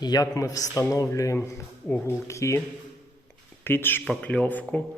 Як ми встановлюємо угулки під шпакльовку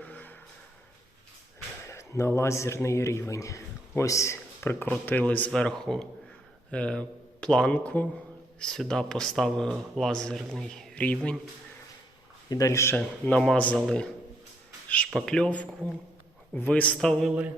на лазерний рівень. Ось прикрутили зверху е, планку, сюди поставили лазерний рівень і далі намазали шпакльовку, виставили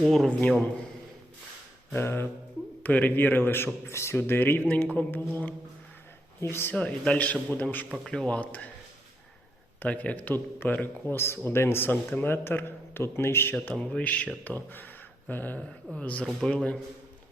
уровнем, е, перевірили, щоб всюди рівненько було. І все, і далі будемо шпаклювати. Так як тут перекос 1 см, тут нижче, там вище, то е, зробили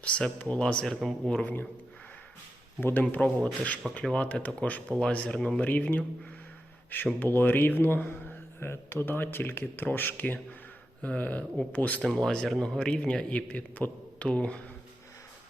все по лазерному уровню. Будемо пробувати шпаклювати також по лазерному рівню, щоб було рівно е, туди, тільки трошки е, опустимо лазерного рівня і під по ту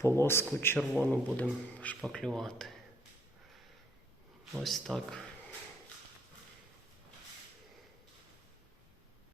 полоску червону будемо шпаклювати. Ось так.